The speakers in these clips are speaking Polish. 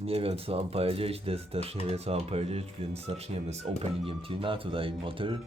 Nie wiem co mam powiedzieć, Des też nie wie co mam powiedzieć, więc zaczniemy z openingiem Tina. Tutaj motyl.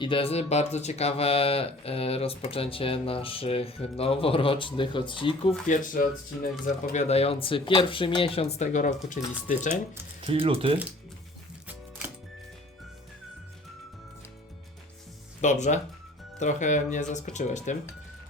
I Dezy, bardzo ciekawe e, rozpoczęcie naszych noworocznych odcinków. Pierwszy odcinek zapowiadający pierwszy miesiąc tego roku, czyli styczeń. Czyli luty. Dobrze. Trochę mnie zaskoczyłeś tym,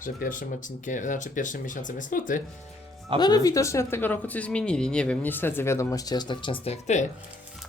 że pierwszym odcinkiem, znaczy pierwszym miesiącem jest luty. No ale widocznie od tego roku coś zmienili. Nie wiem, nie śledzę wiadomości aż tak często jak ty.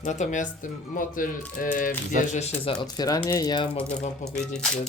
Natomiast motyl e, bierze się za otwieranie. Ja mogę wam powiedzieć, że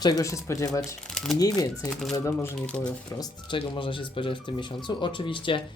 czego się spodziewać mniej więcej, bo wiadomo, że nie powiem wprost, czego można się spodziewać w tym miesiącu. Oczywiście,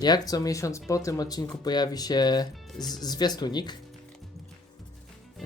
jak co miesiąc po tym odcinku pojawi się zwiastunik e,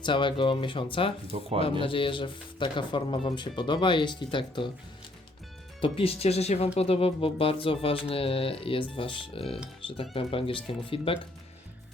całego miesiąca. Dokładnie. Mam nadzieję, że taka forma Wam się podoba. Jeśli tak, to, to piszcie, że się Wam podoba, bo bardzo ważny jest Wasz, y, że tak powiem po angielskiemu, feedback.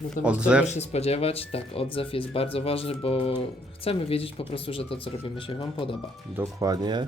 Natomiast Odzew. czego się spodziewać? Tak, odzew jest bardzo ważny, bo chcemy wiedzieć po prostu, że to, co robimy, się Wam podoba. Dokładnie.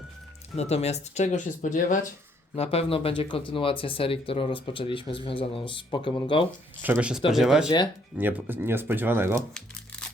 Natomiast czego się spodziewać? Na pewno będzie kontynuacja serii, którą rozpoczęliśmy związaną z Pokémon Go. Czego się spodziewać? Nie, niespodziewanego.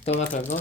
To na pewno.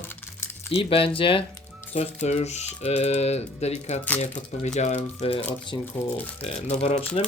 I będzie coś, co już e, delikatnie podpowiedziałem w odcinku e, noworocznym.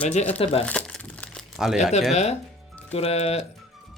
Będzie ETB. Ale ETB, jakie? które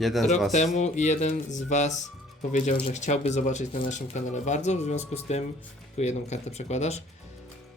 Jeden rok was. temu jeden z Was powiedział, że chciałby zobaczyć na naszym kanale bardzo. W związku z tym, tu jedną kartę przekładasz.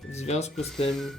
W związku z tym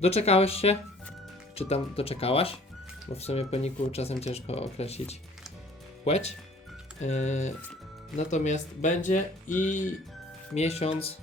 doczekałeś się? Czy tam doczekałaś? Bo w sumie po niku czasem ciężko określić płeć. Yy, natomiast będzie i miesiąc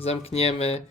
zamkniemy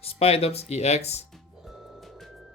Spidops EX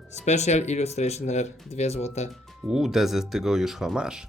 Special Illustration Rare 2 złote. Uuu, Dezy, ty go już chyba masz.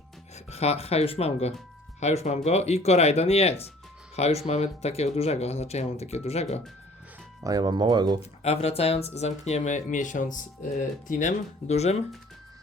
Ha, ha już mam go. Ha już mam go i Koraidon EX. Ha już mamy takiego dużego, znaczy ja mam takiego dużego. A ja mam małego. A wracając, zamkniemy miesiąc y, tinem dużym,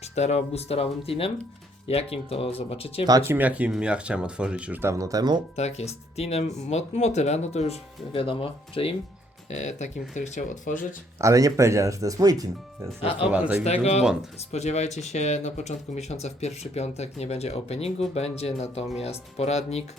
czteroboosterowym tinem. Jakim to zobaczycie? Takim, jakim ja chciałem otworzyć już dawno temu. Tak jest. Tinem mo motyla, no to już wiadomo czyim. E, takim, który chciał otworzyć. Ale nie powiedziałem, że to jest mój team. Więc A oprócz tego błąd. spodziewajcie się na początku miesiąca w pierwszy piątek nie będzie openingu, będzie natomiast poradnik,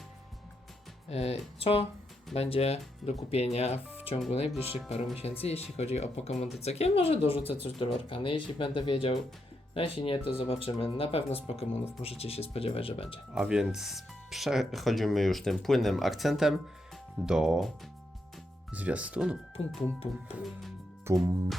e, co będzie do kupienia w ciągu najbliższych paru miesięcy, jeśli chodzi o Pokémon. Ja może dorzucę coś do Lorkany, jeśli będę wiedział. A jeśli nie, to zobaczymy. Na pewno z Pokémonów możecie się spodziewać, że będzie. A więc przechodzimy już tym płynnym akcentem do zwiastunu. Pum, pum, pum, pum. Pum.